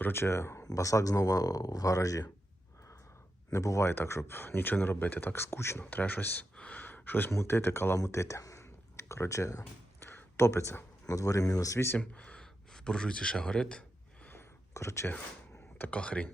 Коротше, басак знову в гаражі. Не буває так, щоб нічого не робити. Так скучно. Треба щось, щось мутити, каламутити. Коротше, топиться. На дворі мінус 8. В буржуйці ще горить. Коротше, така хрінь.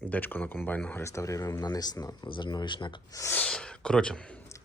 Дечко на комбайну реставруємо на низ на зерновий шнек. Коротше,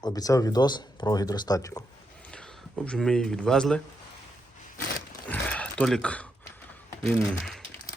обіцяв відос про гідростатику. Общем, ми її відвезли. Толік він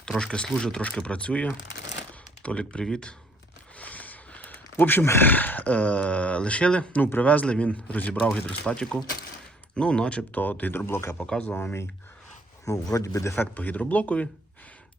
трошки служить, трошки працює. Толік, привіт. В общем, е- лишили, ну, привезли, він розібрав гідростатику. Ну, начебто, от гідроблок я показував мій. Ну, вроді би дефект по гідроблокові.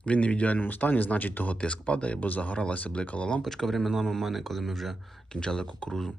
Він не в ідеальному стані, значить того тиск падає, бо загоралася бликала лампочка временами в мене, коли ми вже кінчали кукурузу.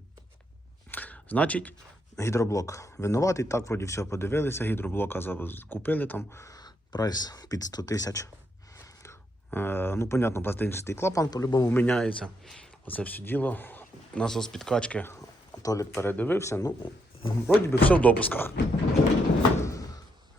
Значить, гідроблок винуватий. Так, вроді все подивилися. Гідроблока купили там. Прайс під 100 тисяч. Е, ну, понятно, пластинчатий клапан по-любому міняється. Оце все діло. Насос підкачки Толік передивився. Ну, вроді би все в допусках.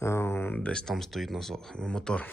Е, десь там стоїть насос, мотор.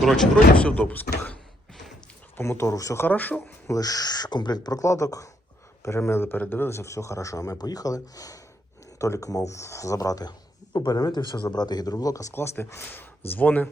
Коротше, вроді все в допусках. По мотору все хорошо, лише комплект прокладок. Перемили, передивилися, все хорошо. А ми поїхали. Толік мав забрати, ну, перемити все, забрати гідроблока, скласти, дзвони.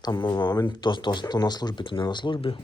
Там він то, то, то на службі, то не на службі.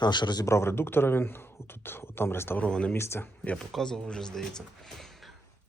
А ще розібрав редуктора він. Тут там реставроване місце. Я показував вже, здається.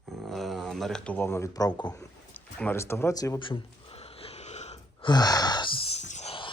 Е, нарихтував на відправку на реставрацію, в общем.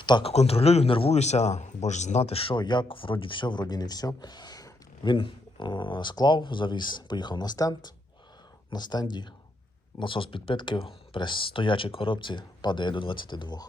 Так, контролюю, нервуюся, бо ж знати, що, як, вроді все, вроді не все. Він е, склав, завіз, поїхав на стенд. На стенді насос підпитки при стоячій коробці падає до 22.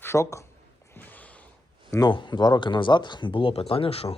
Шок. Ну, два роки назад було питання, що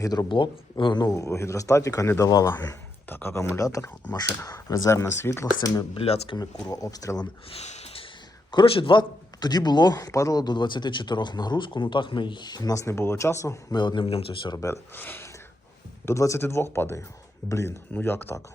гідроблок, е, ну, гідростатика не давала. Так, акумулятор, машина, резервне світло з цими блядськими курва обстрілами. Коротше, два тоді було, падало до 24 нагрузку. Ну так, ми, в нас не було часу, ми одним днем це все робили. До 22 падає. Блін, ну як так?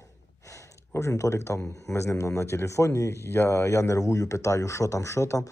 В общем, Толік там, ми з ним на, на телефоні. Я, я нервую, питаю, що там, що там.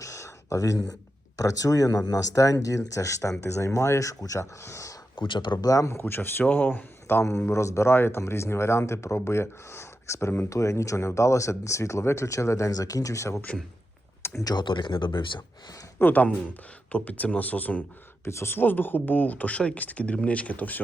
А він працює на, на стенді, це ж стенд ти займаєш, куча, куча проблем, куча всього. Там розбирає, там різні варіанти, пробує, експериментує, нічого не вдалося. Світло виключили, день закінчився. В общем, нічого Толік не добився. Ну там то під цим насосом підсос воздуху був, то ще якісь такі дрібнички, то все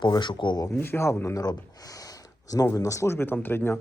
повишуковував. Ніфіга воно не робить. Знов він на службі там три дня.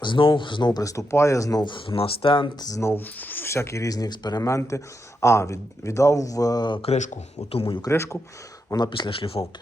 Знов, знов приступає, знов на стенд, знов всякі різні експерименти. А, від, віддав е, кришку, оту мою кришку, вона після шліфовки.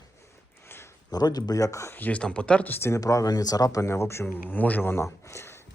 Вроді би, як є там потертості, неправильні царапини, в общем, може вона.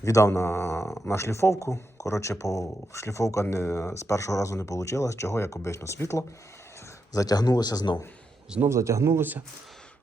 Віддав на, на шліфовку. Коротше, по, шліфовка не, з першого разу не вийшла, чого, як обично, світло. Затягнулося знов. Знов затягнулося.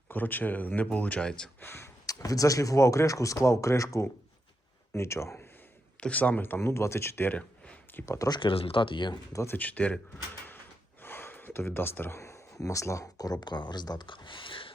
Коротше, не виходить. Зашліфував кришку, склав кришку, нічого. Тих самих там, ну, 24. Типа, трошки результат є. 24. То від Дастера масла, коробка, роздатка.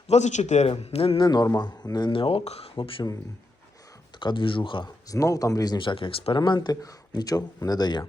24. Не, не норма, не, не ок. В общем, така двіжуха. Знов там різні всякі експерименти, нічого не дає.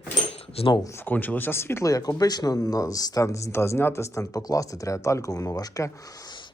Знов вкончилося світло, як обично, стенд зняти, стенд покласти, треба тальку, воно важке.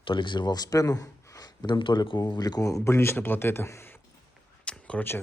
Толік зірвав спину. Будемо Толіку ліку больничне платити. Коротше,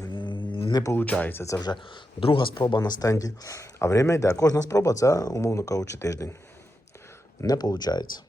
не виходить. Це вже друга спроба на стенді. А время йде. Кожна спроба це, умовно кажучи, тиждень. Не виходить.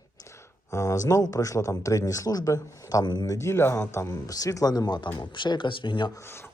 Знов пройшло там три дні служби, там неділя, там світла нема, там ще якась фігня.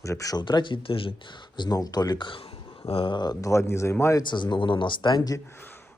Вже пішов третій тиждень. Знов Толік е, два дні займається, знов воно на стенді.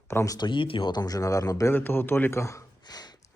Прям стоїть, його там вже, напевно, били того Толіка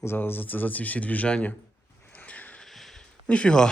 за, за, за ці всі двіження. Ніфіга.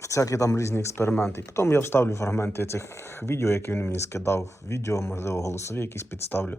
Всякі там різні експерименти. Потім я вставлю фрагменти цих відео, які він мені скидав. Відео, можливо, голосові якісь підставлю,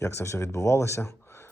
як це все відбувалося.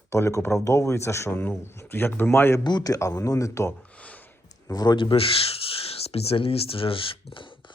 Толік оправдовується, що ну, як би має бути, а воно не то. Вроді би ж спеціаліст, вже ж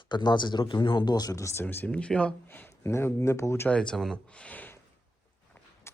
15 років в нього досвіду з цим всім. Ніфіга, не, не виходить воно.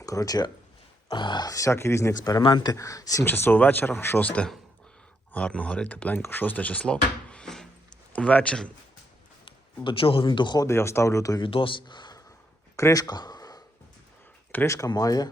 Коротше, всякі різні експерименти. 7 часов вечора, 6. Гарно горить, тепленько, 6 число. Вечір. до чого він доходить, я вставлю той відос. Кришка. Кришка має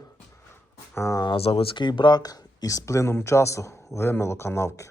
а, заводський брак і з плином часу вимило канавки.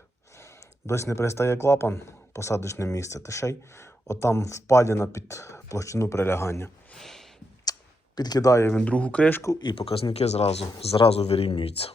Дось не пристає клапан, посадочне місце. Та отам впадіна під площину прилягання. Підкидає він другу кришку і показники зразу, зразу вирівнюються.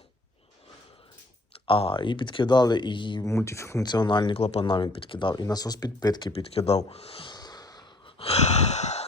А, і підкидали, і мультифункціональні клапана він підкидав, і насос підпитки підкидав.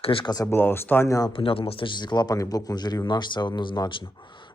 Кришка це була остання. Понятно, мастичний клапан і блок плунжерів наш це однозначно.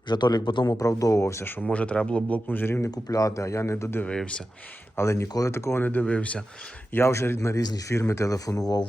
Вже Толік потім оправдовувався, що може треба було блок плунжерів не купляти, а я не додивився. Але ніколи такого не дивився. Я вже на різні фірми телефонував.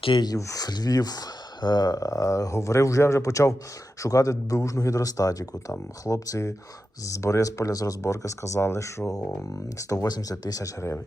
Київ, Львів. Е, е, говорив, вже вже почав шукати бушну гідростатіку. Там хлопці з Борисполя з розборки сказали, що 180 тисяч гривень.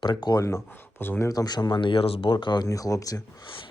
Прикольно. Позвонив там, що в мене є розборка, одні хлопці,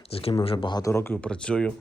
з якими вже багато років працюю.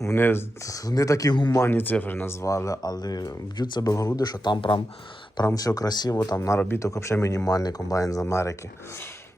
Вони, вони такі гуманні цифри назвали, але б'ють себе в груди, що там прям, прям все красиво, там наробіток взагалі мінімальний комбайн з Америки.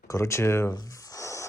Коротше,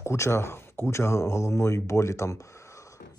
куча, куча головної болі там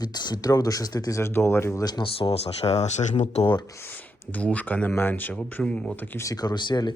від, від 3 до 6 тисяч доларів лише насос, а ще, а ще ж мотор, двушка не менше. В общем, отакі всі каруселі.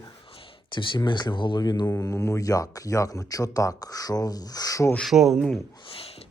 Ці всі мислі в голові, ну, ну, ну як, як, ну що так, що, що, що, ну.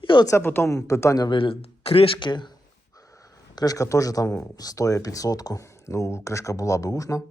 І оце потім питання вилі... кришки. Кришка теж там стоїть під сотку. Ну, кришка була беушна.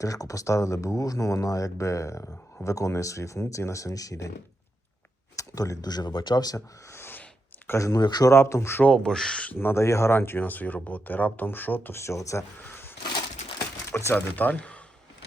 Кришку поставили беушну, вона якби виконує свої функції на сьогоднішній день. Толік дуже вибачався. Каже: ну якщо раптом що, бо ж надає гарантію на свої роботи. Раптом що, то все. Оце, оця деталь.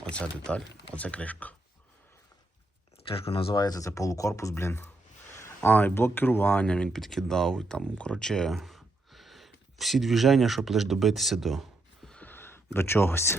Оця деталь, оце кришка. Кришка називається це полукорпус, блін. А, і блок керування він підкидав. І там, коротше, всі движення, щоб лише добитися до, до чогось.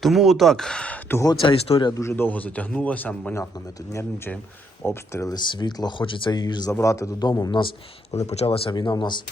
Тому отак. Того ця історія дуже довго затягнулася. Понятно, ми тут нервничаємо, обстріли, світло, хочеться її забрати додому. У нас, коли почалася війна, у нас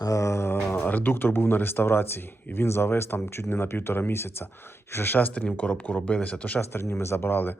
е- редуктор був на реставрації, і він завис там чуть не на півтора місяця. І ще шестерні в коробку робилися, то шестерні ми забрали.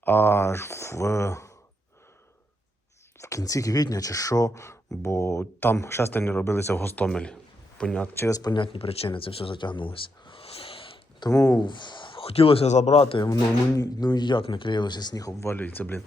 Аж в, в кінці квітня чи що, бо там шестерні робилися в Гостомелі. Понят... Через понятні причини це все затягнулося. Тому хотілося забрати, воно ну, ну ніяк не клеїлося, сніг обвалюється, блін.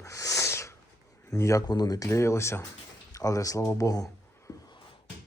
Ніяк воно не клеїлося. Але слава Богу,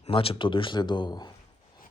начебто дійшли до,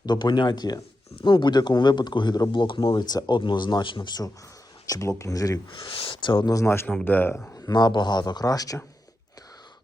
до поняття. Ну, в будь-якому випадку гідроблок новий це однозначно все. Чи блок плунжерів. Це однозначно буде набагато краще.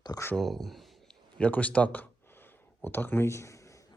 Так що, якось так. Отак ми й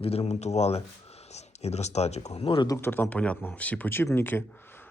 відремонтували гідростатіку. Ну, редуктор там, понятно, всі почіпники.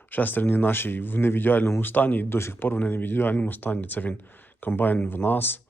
Шестерні наші в не в ідеальному стані, до сих пор в ідеальному стані. Це він комбайн в нас.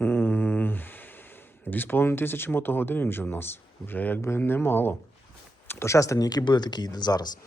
М, Дві з половиною тисячі мотогодин він вже в нас. Вже якби немало. То шестерні, які були такі зараз.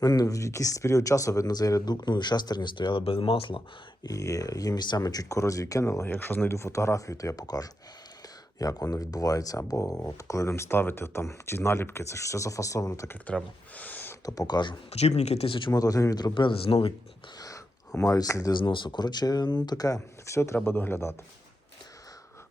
В якийсь період часу, видно, цей редук, ну, шестерні стояли без масла, і її місцями чуть корозію кинуло. Якщо знайду фотографію, то я покажу, як воно відбувається. Або коли нам ставити там ті наліпки, це ж все зафасовано так, як треба, то покажу. Почіпники тисячу мотогодин відробили, знову мають сліди зносу. Коротше, ну таке, все треба доглядати.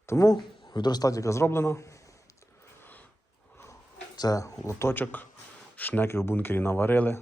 Тому гідростатіка зроблена. Це лоточок. Шнеки в бункері наварили.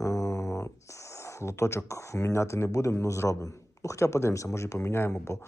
Е, Лоточок міняти не будемо, ну зробимо. Ну, хоча подивимося, може і поміняємо, бо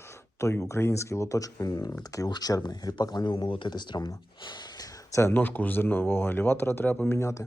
той український лоточок він такий ущербний. Гріпак на ньому молотити стрьомно. Це ножку з зернового елеватора треба поміняти.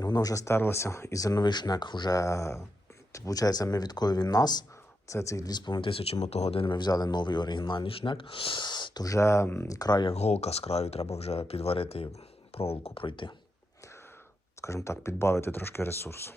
Вона вже стерлася, і зерновий шнек вже. Виходить, ми відколи він нас. Це цих 2,5 тисячі мотогодин ми взяли новий оригінальний шнек. То вже край як голка з краю, треба вже підварити проволоку пройти. Скажімо так, підбавити трошки ресурсу.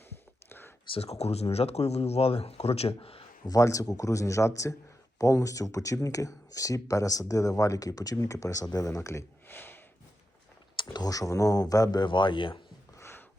Це з кукурузною жаткою воювали. Коротше, вальці кукурузній жатці повністю в почіпники. Всі пересадили валіки і почіпники пересадили на клей. Того, що воно вибиває.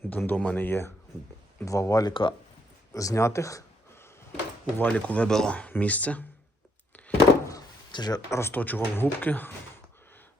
До мене є два валіка знятих. У валіку вибило місце. Це вже розточував губки.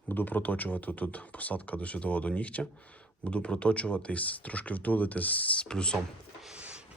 Буду проточувати тут посадка до святого до нігтя. Буду проточувати і трошки втулити з плюсом.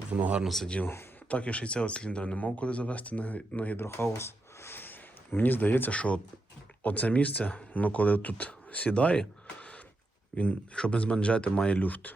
Воно гарно сиділо. Так я ще й цього циліндра не мав коли завести на, на гідрохаус. Мені здається, що оце місце, воно коли тут сідає, він, якщо без манжети, має люфт.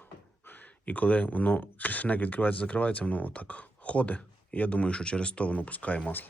І коли воно шлях відкривається, закривається, воно отак ходить. І я думаю, що через то воно пускає масло.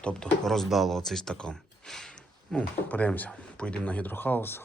Тобто роздало оцей стакан. Ну, подивимося, поїдемо на гідрохаус.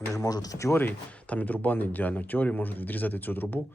Вони ж можуть в теорії, там і труба не ідеальна, в теорії можуть відрізати цю трубу,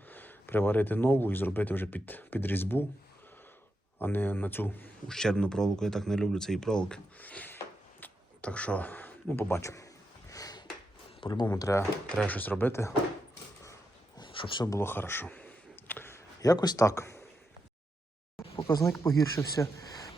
приварити нову і зробити вже під, під різьбу, а не на цю ущербну проволоку. Я так не люблю цієї проволоки. Так що, ну, побачимо. По-любому треба, треба щось робити, щоб все було хорошо. Якось так. Показник погіршився.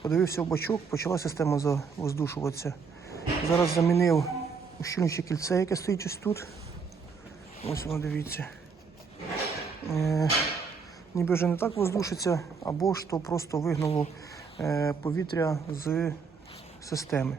Подивився в бачок, почала система завоздушуватися. Зараз замінив ущільнююче кільце, яке стоїть ось тут. Ось воно дивіться. Е, ніби вже не так воздушиться, або то просто вигнало е, повітря з системи.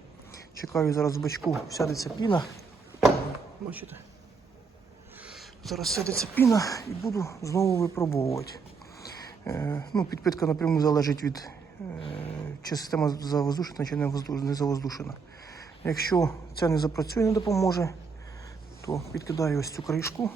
Чекаю зараз в бачку, сядеться піна. Бачите? Зараз сядеться піна і буду знову випробовувати. Е, Ну, підпитка напряму залежить від чи система завоздушена, чи не завоздушена. Якщо це не запрацює, не допоможе, то підкидаю ось цю кришку.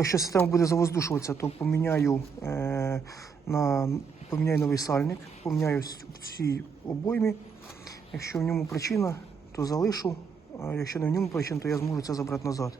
Якщо система буде завоздушуватися, то поміняю, е, на, поміняю новий сальник, поміняю в цій обоймі. Якщо в ньому причина, то залишу. А якщо не в ньому причина, то я зможу це забрати назад.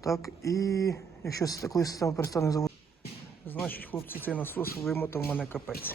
Так, і якщо коли система перестане завоздушуватися, Значить, хлопці, цей насос вимотав мене капець.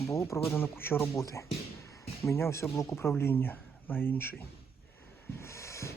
Було проведено куча роботи. Мінявся блок управління на інший.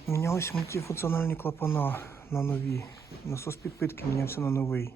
Мінялись мультифункціональні клапана на нові. Насос підпитки мінявся на новий.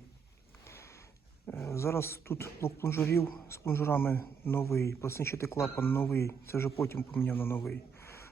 Е, Зараз тут блок плунжерів з плунжерами новий. Пласничатий клапан новий. Це вже потім поміняв на новий.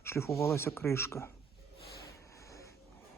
Шліфувалася кришка.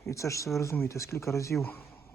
І це ж ви розумієте, скільки разів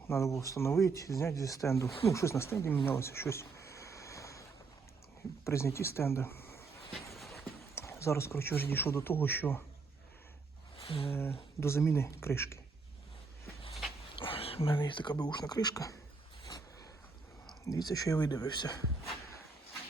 треба було встановити, зняти зі стенду. Ну, щось на стенді мінялося, щось при знятті стенда. Зараз, коротше, вже дійшов до того, що е, до заміни кришки. У мене є така беушна кришка. Дивіться, що я видивився.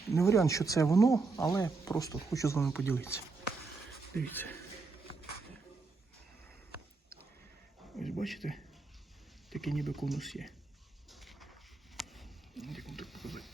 Не варіант, що це воно, але просто хочу з вами поділитися. Дивіться. Ось бачите? Такий ніби конус є. Як вам так показати?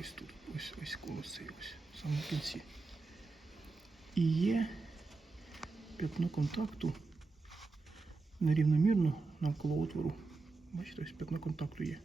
Ось тут, ось ось конус цей ось, в самому кінці. І є п'ятно контакту нерівномірно навколо отвору. Бачите, ось п'ятно контакту є.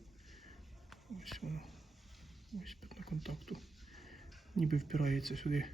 Ось воно. Ось п'ятно контакту. Ніби впирається сюди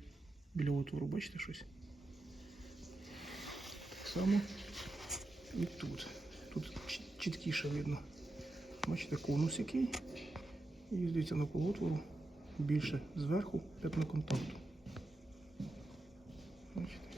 біля отвору, бачите щось? Так само і тут. Тут чіткіше видно. Бачите, конус який. І дивіться на отвору більше зверху п'ятно контакту. Бачите.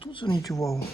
Тут зверніть увагу.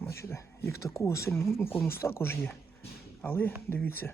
Бачите, їх такого сильного, ну конус також є. Але дивіться,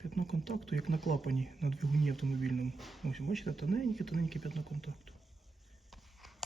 П'ятно контакту, як на клапані на двигуні автомобільному. Ось, бачите, тоненьке, тоненьке п'ятно контакту.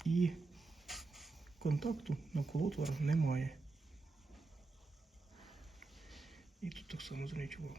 І контакту навколо отвора немає. І тут так само зверніть увагу.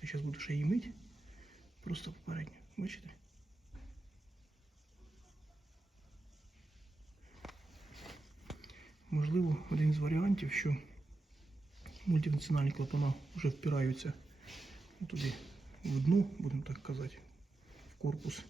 Це зараз буду ще її мить. Просто попередньо. Бачите? Можливо, один з варіантів, що мультифункціональні клапана вже впираються туди в дно, будемо так казати, в корпус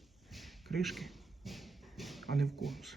кришки, а не в конус.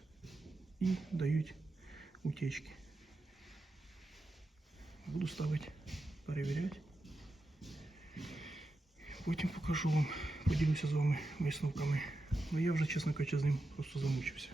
І дають утечки. Буду ставити, перевіряти. Потім покажу вам, поділюся з вами висновками. Ну я вже, чесно кажучи, з ним просто замучився.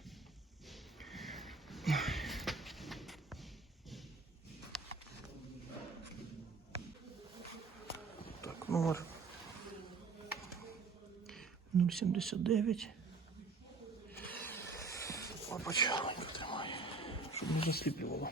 Номер 079. Опа, чаронько тримай, щоб не засліплювало.